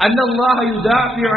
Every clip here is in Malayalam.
അന്നല്ലാഹ യുദാഫിഉ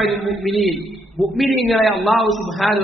സുബാനു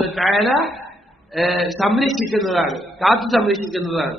ഏഹ്, സംരക്ഷിക്കുന്നതാണ് കാത്തു സംരക്ഷിക്കുന്നതാണ്.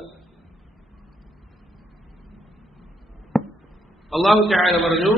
അള്ളാഹു തആല പറഞ്ഞു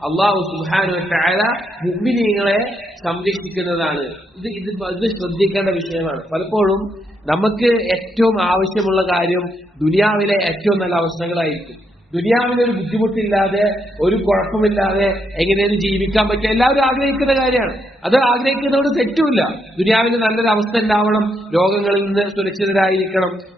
അള്ളാഹു സുബ്ഹാനഹു വ മുഗ്മിനീങ്ങളെ സംരക്ഷിക്കുന്നതാണ്. ഇത് ഇത് ഇത് ശ്രദ്ധിക്കേണ്ട വിഷയമാണ്. പലപ്പോഴും നമുക്ക് ഏറ്റവും ആവശ്യമുള്ള കാര്യം ദുനിയാവിലെ ഏറ്റവും നല്ല അവസ്ഥകളായിരിക്കും ദുനിയാവിന് ഒരു ബുദ്ധിമുട്ടില്ലാതെ ഒരു കുഴപ്പമില്ലാതെ എങ്ങനെയെന്ന് ജീവിക്കാൻ പറ്റുക. എല്ലാവരും ആഗ്രഹിക്കുന്ന കാര്യമാണ്. അത് ആഗ്രഹിക്കുന്നതുകൊണ്ട് തെറ്റുമില്ല. ദുനിയാവിന് നല്ലൊരു അവസ്ഥ ഉണ്ടാവണം. രോഗങ്ങളിൽ നിന്ന് സുരക്ഷിതരായിരിക്കണം.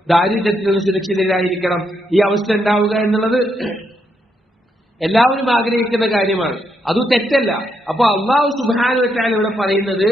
ദാരിദ്ര്യത്തിൽ നിന്ന് സുരക്ഷിതരായിരിക്കണം. ഈ അവസ്ഥ ഉണ്ടാവുക എന്നുള്ളത് എല്ലാവരും ആഗ്രഹിക്കുന്ന കാര്യമാണ്. അത് തെറ്റല്ല. അപ്പൊ അള്ളാഹു സുബാനു വെച്ചാൽ ഇവിടെ പറയുന്നത്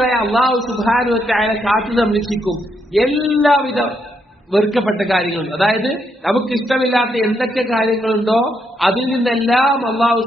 അള്ളാഹു സുബാനു വെച്ചാൽ കാത്തു സംരക്ഷിക്കും എല്ലാവിധ വെറുക്കപ്പെട്ട കാര്യങ്ങളും അതായത് നമുക്ക് ഇഷ്ടമില്ലാത്ത എന്തൊക്കെ കാര്യങ്ങളുണ്ടോ അതിൽ നിന്നെല്ലാം അള്ളാഹു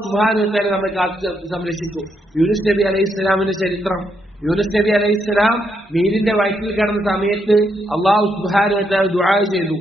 വെച്ചാൽ നമ്മെ കാത്തു സംരക്ഷിച്ചു യൂനുസ് നബി അലൈഹി ഇസ്ലാമിന്റെ ചരിത്രം. യൂനുസ് നബി അലൈഹി ഇസ്ലാം മീനിന്റെ വയറ്റിൽ കിടന്ന സമയത്ത് അള്ളാഹു തആല ദുആ ചെയ്തു.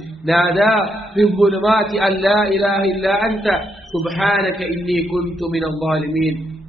സുബ്ഹാനക ഇന്നി കുന്തു മിനൽ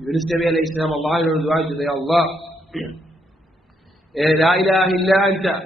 യൂനുസ് നബി അലൈഹി ഇസ്ലാം അള്ളാഹുവിനോട് ദുആ ചെയ്തു "യാ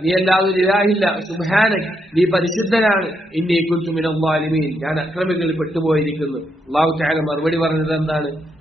നീ അല്ലാതെ ഇലാഹില്ല. സുബ്ഹാനക്. നീ പരിശുദ്ധനാണ്. ഇന്നി ളാലിമീൻ ഞാൻ അക്രമികളിൽ പെട്ടുപോയിരിക്കുന്നു. അല്ലാഹു തആല മറുപടി പറഞ്ഞത് എന്താണ്?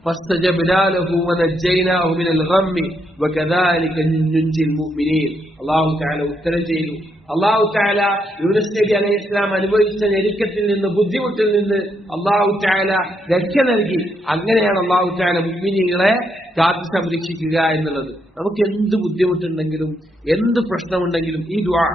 അള്ളാഹു ചാല ഉത്തരം ചെയ്തു. അള്ളാഹു ചായാല യൂനുസ് നബി അലൈഹി ഇസ്ലാം അനുഭവിച്ച ഞെരുക്കത്തിൽ നിന്ന് ബുദ്ധിമുട്ടിൽ നിന്ന് അള്ളാഹു ചായാല രക്ഷ നൽകി. അങ്ങനെയാണ് അള്ളാഹു ചായാല മുഗ്മിനികളെ കാത്തു സംരക്ഷിക്കുക എന്നുള്ളത്. നമുക്ക് എന്ത് ബുദ്ധിമുട്ടുണ്ടെങ്കിലും എന്ത് പ്രശ്നമുണ്ടെങ്കിലും ഈ ദ്വാ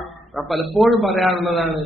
പലപ്പോഴും പറയാറുള്ളതാണ്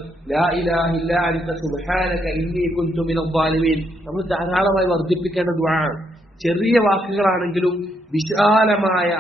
നമ്മൾ ധാരാളമായി വർദ്ധിപ്പിക്കേണ്ട ദ്വാ ചെറിയ വാക്കുകളാണെങ്കിലും വിശാലമായ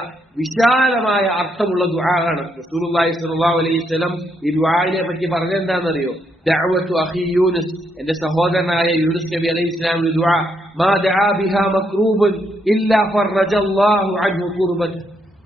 വിശാലമായ അർത്ഥമുള്ള ദുആണ് റസൂലുള്ളാഹി സ്വല്ലല്ലാഹു അലൈഹി വസല്ലം ഈ ദുആനെ പറ്റി പറഞ്ഞെന്താണെന്നറിയോ ദഅവത്തു അഖി യൂനുസ് എന്റെ സഹോദരനായ യൂനുസ് നബി അലൈഹി ഇസ്ലാം ദുആ മാ ദഅ ബിഹാ മക്രൂബൻ ഇല്ലാ ഫർറജല്ലാഹു അൻഹു കുർബത്ത്.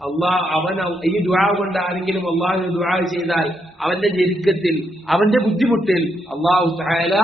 അള്ളാഹ് അവൻ ഈ ദുആ കൊണ്ട് ആരെങ്കിലും അള്ളാഹു ദുആ ചെയ്താൽ അവന്റെ ഞെരുക്കത്തിൽ അവന്റെ ബുദ്ധിമുട്ടിൽ അള്ളാഹു തആല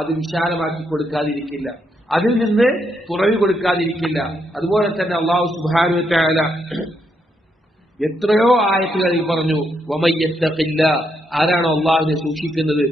അത് വിശാലമാക്കി കൊടുക്കാതിരിക്കില്ല. അതിൽ നിന്ന് കുറവ് കൊടുക്കാതിരിക്കില്ല. അതുപോലെ തന്നെ അള്ളാഹു സുബാനു തആല എത്രയോ ആയത്തുകളിൽ പറഞ്ഞു വമയ്യത്തഖില്ല ആരാണോ അള്ളാഹുവിനെ സൂക്ഷിക്കുന്നത്?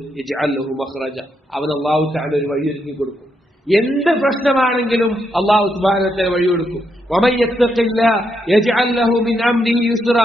അവൻ അള്ളാഹു തആല ഒരു വഴി ഒരുക്കി കൊടുക്കും എന്ത് പ്രശ്നമാണെങ്കിലും അള്ളാഹു സുബാനത്തെ വഴി കൊടുക്കും വമയ്യത്തഖില്ല യജ്അൽ ലഹു മിൻ അംരിഹി യുസ്റ.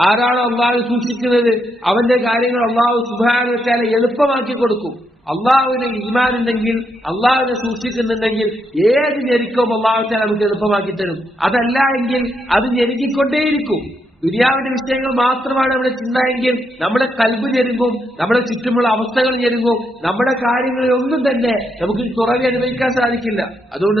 ആരാണോ അള്ളാഹു സൂക്ഷിക്കുന്നത്? അവന്റെ കാര്യങ്ങൾ അള്ളാഹു സുബാനത്തെ എളുപ്പമാക്കി കൊടുക്കും. അള്ളാഹുവിന് ഇമാനുണ്ടെങ്കിൽ അള്ളാഹുവിനെ സൂക്ഷിക്കുന്നുണ്ടെങ്കിൽ ഏത് ഞെരുക്കവും അള്ളാഹുത്താൽ നമുക്ക് എളുപ്പമാക്കി തരും. അതല്ല എങ്കിൽ അത് ഞെരുക്കിക്കൊണ്ടേയിരിക്കും ദുര്യാവിന്റെ വിഷയങ്ങൾ മാത്രമാണ് അവിടെ ചിന്തയെങ്കിൽ നമ്മുടെ കൽബ് ഞെരുങ്ങും നമ്മുടെ ചുറ്റുമുള്ള അവസ്ഥകൾ ഞെരുങ്ങും നമ്മുടെ കാര്യങ്ങളിൽ ഒന്നും തന്നെ നമുക്ക് തുറവി അനുഭവിക്കാൻ സാധിക്കില്ല. അതുകൊണ്ട്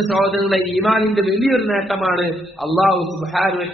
സഹോദരങ്ങളെ ഈമാനിന്റെ വലിയൊരു നേട്ടമാണ് അള്ളാഹു സുബാനു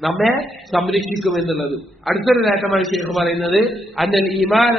നമ്മെ സംരക്ഷിക്കും എന്നുള്ളത്. അടുത്തൊരു നേട്ടമാണ് ഷെയ്ഖ് പറയുന്നത് അന്നൽ ഈമാന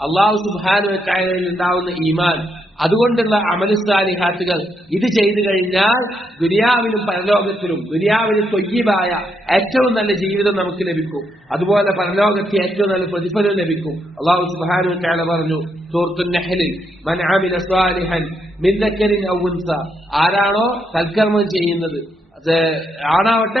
അള്ളാഹു സുബാനു വച്ചായയിൽ ഉണ്ടാവുന്ന ഈമാൻ അതുകൊണ്ടുള്ള അമലുസാലിഹാത്തുകൾ ഇത് ചെയ്തു കഴിഞ്ഞാൽ ദുനിയാവിലും പരലോകത്തിലും ദുനിയാവിന് തൊയ്യബായ ഏറ്റവും നല്ല ജീവിതം നമുക്ക് ലഭിക്കും. അതുപോലെ പരലോകത്തെ ഏറ്റവും നല്ല പ്രതിഫലം ലഭിക്കും. അള്ളാഹു സുബാനു വച്ചാല പറഞ്ഞു സൂറത്തു നെഹലിൽ മൻ ആമില സ്വാലിഹൻ മിന്നക്കരിൻ ഔൻസ ആരാണോ സൽക്കർമ്മം ചെയ്യുന്നത്? അത് ആണാവട്ടെ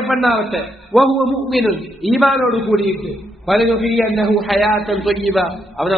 പെണ്ണാവട്ടെ. ഈമാനോട് കൂടിയിട്ട്. അവൻ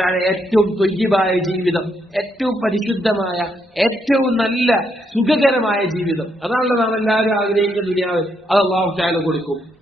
തആല ഏറ്റവും ത്വയ്യിബായ ജീവിതം ഏറ്റവും പരിശുദ്ധമായ ഏറ്റവും നല്ല സുഖകരമായ ജീവിതം. അതാണല്ലോ നാം എല്ലാവരും ആഗ്രഹിക്കുന്ന ദുനിയാവ്. അത് അള്ളാഹു തആല കൊടുക്കും.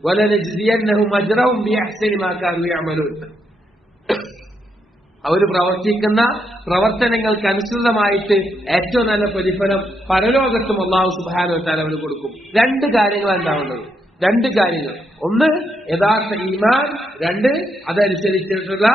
അവർ പ്രവർത്തിക്കുന്ന പ്രവർത്തനങ്ങൾക്ക് അനുസൃതമായിട്ട് ഏറ്റവും നല്ല പ്രതിഫലം പരലോകത്തും അള്ളാഹു സുബാനോ അവർ കൊടുക്കും. രണ്ട് കാര്യങ്ങൾ ഉണ്ടാവുന്നത് രണ്ട് കാര്യങ്ങൾ. ഒന്ന് യഥാർത്ഥ ഈമാൻ. രണ്ട് അതനുസരിച്ചിട്ടുള്ള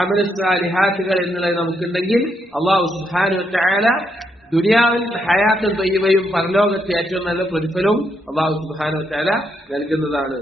അമലസ്ലിഹാത്തുകൾ എന്നുള്ളത് നമുക്കുണ്ടെങ്കിൽ അള്ളാഹു സുബാനു താല ദുനിയാവിൽ ഹയാത്തും തൊയ്യവയും പരലോകത്തെ ഏറ്റവും നല്ല പ്രതിഫലവും അള്ളാഹു സുബാനു നൽകുന്നതാണ്.